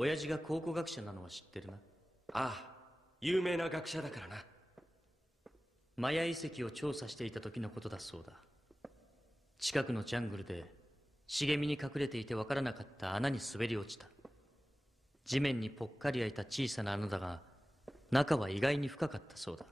親父が考古学者なのは知ってるな？ああ有名な学者だからな。マヤ遺跡を調査していた時のことだそうだ。近くのジャングルで茂みに隠れていてわからなかった穴に滑り落ちた。地面にぽっかり開いた小さな穴だが中は意外に深かったそうだ。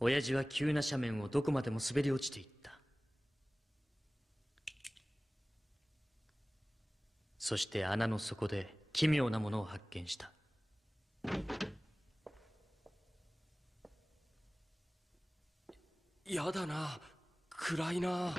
親父は急な斜面をどこまでも滑り落ちていったそして穴の底で奇妙なものを発見した。やだな。暗いな。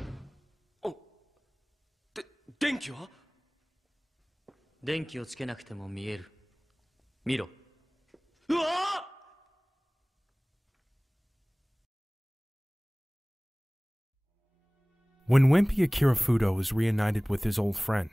おで電気は？電気をつけなくても見える。見ろ。うわ！When Wimpy Akira Fudo is reunited with his old friend,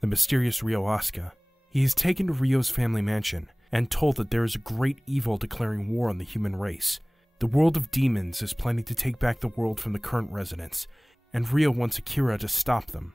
the mysterious Ryo Asuka, he is taken to Ryo's family mansion and told that there is a great evil declaring war on the human race. The world of demons is planning to take back the world from the current residents, and Ryo wants Akira to stop them.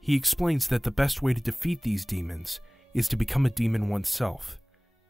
He explains that the best way to defeat these demons is to become a demon oneself.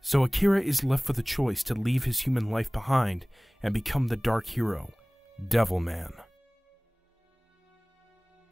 So Akira is left with a choice to leave his human life behind and become the dark hero, Devilman.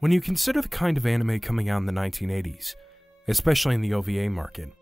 When you consider the kind of anime coming out in the 1980s, especially in the OVA market,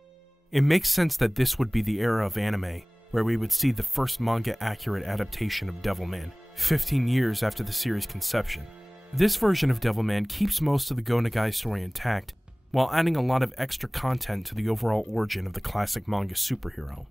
it makes sense that this would be the era of anime where we would see the first manga accurate adaptation of Devilman, 15 years after the series' conception. This version of Devilman keeps most of the Go Nagai story intact, while adding a lot of extra content to the overall origin of the classic manga superhero.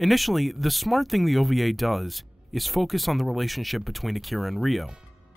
Initially, the smart thing the OVA does is focus on the relationship between Akira and Ryo,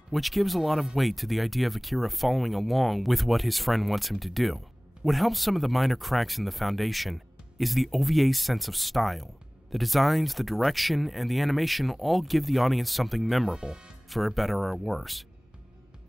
which gives a lot of weight to the idea of Akira following along with what his friend wants him to do. What helps some of the minor cracks in the foundation is the OVA's sense of style. The designs, the direction, and the animation all give the audience something memorable, for better or worse.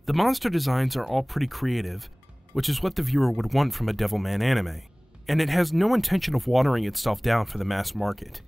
The monster designs are all pretty creative, which is what the viewer would want from a Devilman anime, and it has no intention of watering itself down for the mass market.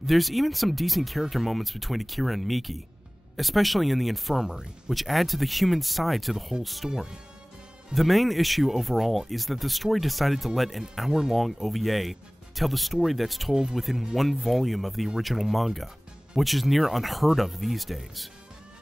There's even some decent character moments between Akira and Miki, especially in the infirmary, which add to the human side to the whole story. The main issue overall is that the story decided to let an hour long OVA tell the story that's told within one volume of the original manga, which is near unheard of these days.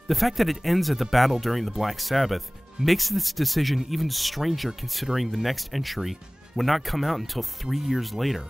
The fact that it ends at the battle during the Black Sabbath makes this decision even stranger considering the next entry would not come out until three years later.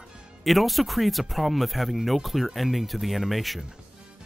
It also creates a problem of having no clear ending to the animation,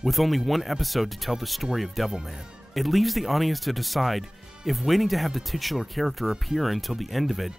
with only one episode to tell the story of Devilman. It leaves the audience to decide if waiting to have the titular character appear until the end of it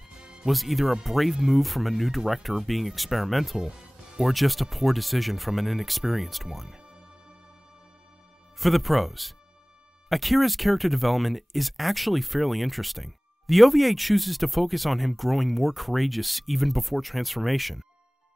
was either a brave move from a new director being experimental, or just a poor decision from an inexperienced one. For the pros, Akira's character development is actually fairly interesting. The OVA chooses to focus on him growing more courageous even before transformation,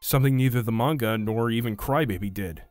something neither the manga nor even Crybaby did.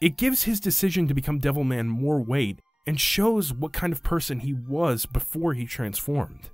It gives his decision to become Devilman more weight and shows what kind of person he was before he transformed.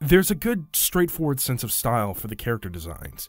There's a good, straightforward sense of style for the character designs.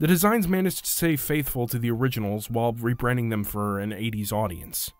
The designs managed to stay faithful to the originals while rebranding them for an 80s audience.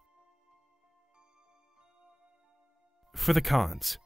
For the cons,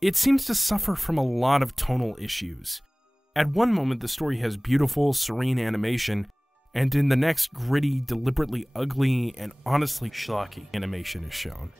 it seems to suffer from a lot of tonal issues. At one moment, the story has beautiful, serene animation, and in the next, gritty, deliberately ugly, and honestly schlocky animation is shown.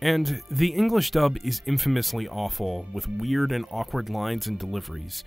And the English dub is infamously awful, with weird and awkward lines and deliveries,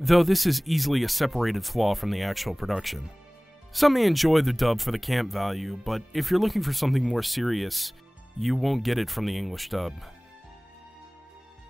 though this is easily a separated flaw from the actual production. Some may enjoy the dub for the camp value, but if you're looking for something more serious, you won't get it from the English dub.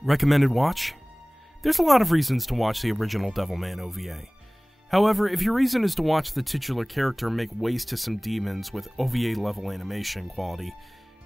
Recommended watch? There's a lot of reasons to watch the original Devilman OVA. However, if your reason is to watch the titular character make ways to some demons with OVA level animation quality,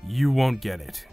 you won't get it.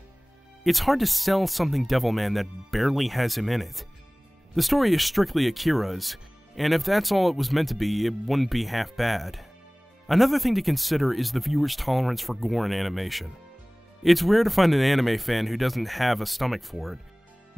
It's hard to sell something Devilman that barely has him in it. The story is strictly Akira's, and if that's all it was meant to be, it wouldn't be half bad. Another thing to consider is the viewer's tolerance for gore and animation. It's rare to find an anime fan who doesn't have a stomach for it,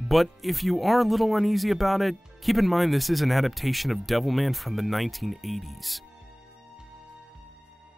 but if you are a little uneasy about it, keep in mind this is an adaptation of Devilman from the 1980s.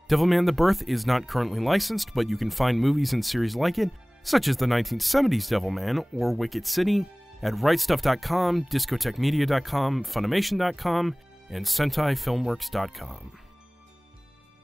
Devilman the Birth is not currently licensed, but you can find movies and series like it, such as the 1970s Devilman or Wicked City, at rightstuf.com, discotekmedia.com, funimation.com, and sentaifilmworks.com.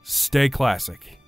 Stay classic.